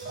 แค่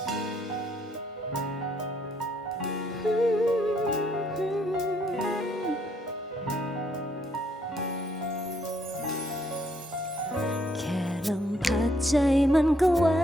ลมพัดใจมันก็ไว้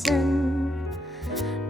สั่น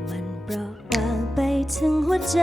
มันเปราะบางไปถึงหัวใจ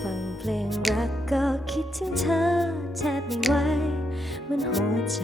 ฟังเพลงรักก็คิดถึงเธอแทบไม่ไหวมันหัวใจ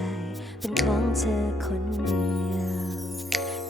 เป็นของเธอคนเดียว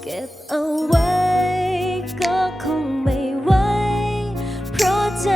ก็บเอาไว้ ก็คงไม่ไหวเพราะใจ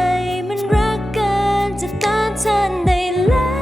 มันรักเกินจะต้านทานได้แล้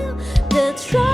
ว The trouble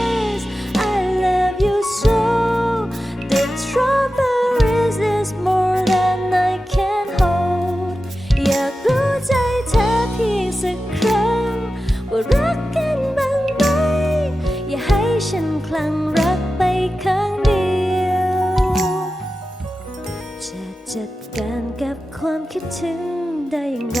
คิดถึงได้อย่างไร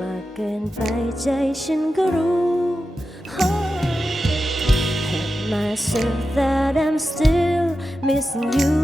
มากเกินไปใจฉันก็รู้ Hate myself that I'm still missing you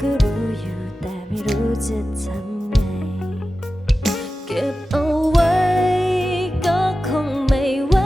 ก็รู้อยู่แต่ไม่รู้จะทำไง เก็บเอาไว้ก็คงไม่ไหว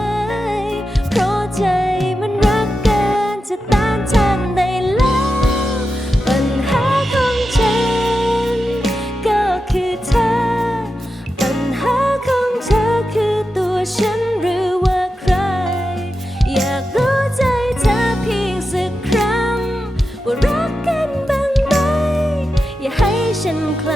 เพราะใจมันรักเกินจะต้านทาน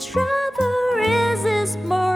trouble is, is more.